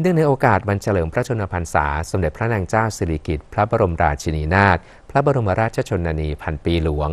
เนื่องในโอกาสวันเฉลิมพระชนมพรรษา สมเด็จพระนางเจ้าสิริกิติ์พระบรมราชินีนาถพระบรมราชชนนีพันปีหลวง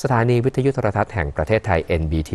สถานีวิทยุโทรทัศน์แห่งประเทศไทย NBT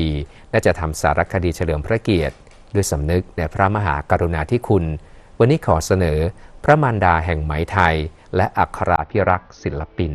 ได้จะทำสารคดีเฉลิมพระเกียรติ ด้วยสำนึกในพระมหากรุณาธิคุณ วันนี้ขอเสนอ พระมารดาแห่งไหมไทย และอัคราพิรักษ์ศิลปิน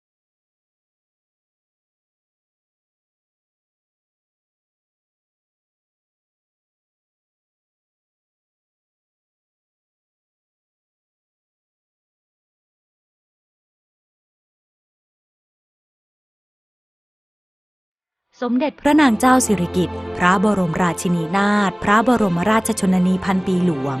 สมเด็จพระนางเจ้าสิริกิติ์ พระบรมราชินีนาถ พระบรมราชชนนีพันปีหลวง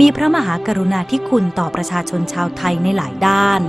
มีพระมหากรุณาธิคุณต่อประชาชนชาวไทยในหลายด้าน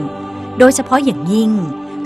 โดยเฉพาะอย่างยิ่ง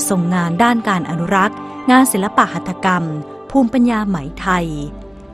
ทรงงานด้านการอนุรักษ์ งานศิลปะหัตถกรรม ภูมิปัญญาไหมไทย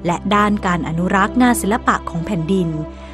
และด้านการอนุรักษ์งานศิลปะของแผ่นดิน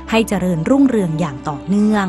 ให้เจริญรุ่งเรืองอย่างต่อเนื่อง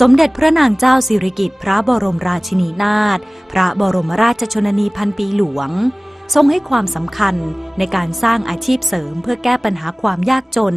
สมเด็จพระนางเจ้าสิริกิติ์พระบรมราชินีนาถพระบรมราชชนนีพันปีหลวง ทรงให้ความสำคัญในการสร้างอาชีพเสริมเพื่อแก้ปัญหาความยากจน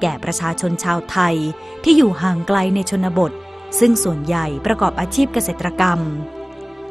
แก่ประชาชนชาวไทยที่อยู่ห่างไกลในชนบท ซึ่งส่วนใหญ่ประกอบอาชีพเกษตรกรรม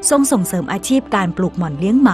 ทรงส่งเสริมอาชีพการปลูกหม่อนเลี้ยงไหม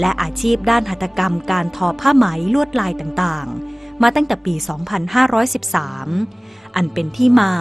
และอาชีพด้านหัตถกรรมการทอผ้าไหมลวดลายต่างๆ มาตั้งแต่ปี 2513 อันเป็นที่มา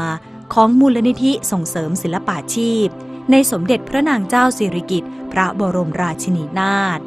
ของมูลนิธิส่งเสริมศิลปาชีพ ในสมเด็จพระนางเจ้าสิริกิติ์พระบรมราชินีนาถ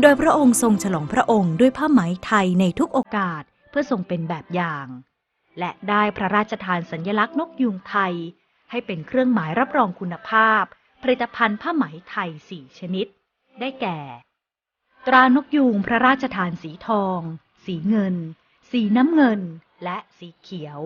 โดยพระองค์ทรงฉลองพระองค์ด้วยผ้าไหมไทยในทุกโอกาสเพื่อทรงเป็นแบบอย่าง และได้พระราชทานสัญลักษณ์นกยูงไทย ให้เป็นเครื่องหมายรับรองคุณภาพ ผลิตภัณฑ์ผ้าไหมไทยสี่ชนิด ได้แก่ ตรานกยูงพระราชทานสีทอง สีเงิน สีน้ำเงิน และสีเขียว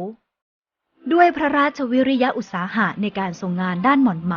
ด้วยพระราชวิริยะอุตสาหะในการทรงงานด้านหม่อนไหม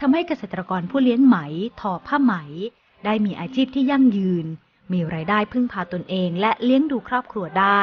ทำให้เกษตรกรผู้เลี้ยงไหมทอผ้าไหม ได้มีอาชีพที่ยั่งยืน มีรายได้พึ่งพาตนเองและเลี้ยงดูครอบครัวได้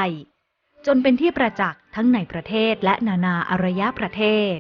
จนเป็นที่ประจักษ์ทั้งในประเทศและนานาอารยประเทศ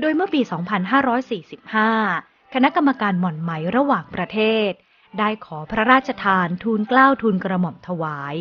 โดยเมื่อปี 2545 คณะกรรมการหม่อนไหมระหว่างประเทศ ได้ขอพระราชทานทูลเกล้าทูลกระหม่อมถวาย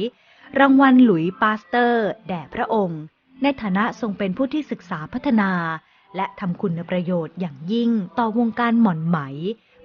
รางวัลหลุยส์ปาสเตอร์ แด่พระองค์ ในฐานะทรงเป็นผู้ที่ศึกษาพัฒนา และทำคุณประโยชน์อย่างยิ่งต่อวงการหม่อนไหม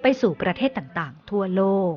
ไปสู่ประเทศต่างๆ ทั่วโลก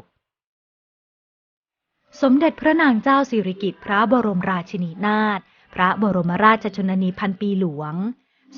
สมเด็จพระนางเจ้าสิริกิติ์พระบรมราชินีนาถพระบรมราชชนนีพันปีหลวง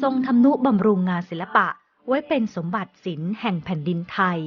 ทรงทำนุบำรุงงานศิลปะไว้เป็นสมบัติศิลป์แห่งแผ่นดินไทย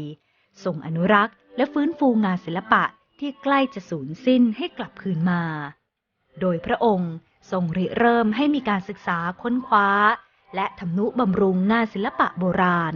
ทรงอนุรักษ์ และฟื้นฟูงานศิลปะที่ใกล้จะสูญสิ้นให้กลับคืนมา โดยพระองค์ ทรงริเริ่มให้มีการศึกษาค้นคว้า และทำนุบำรุงงานศิลปะโบราณ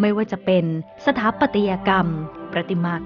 ไม่ว่าจะเป็นสถาปัตยกรรม ประติมาก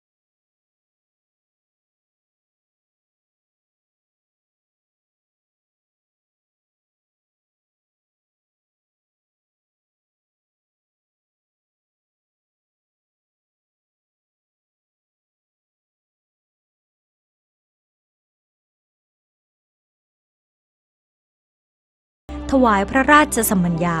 ถวายพระราชสมัญญา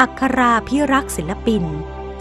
อัคราพิรักษ์ศิลปิน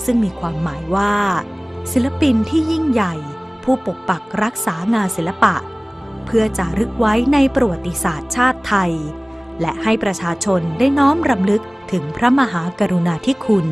ซึ่งมีความหมายว่า ศิลปินที่ยิ่งใหญ่ ผู้ปกปักรักษางานศิลปะ เพื่อจารึกไว้ในประวัติศาสตร์ชาติไทย และให้ประชาชนได้น้อมรำลึกถึงพระมหากรุณาธิคุณ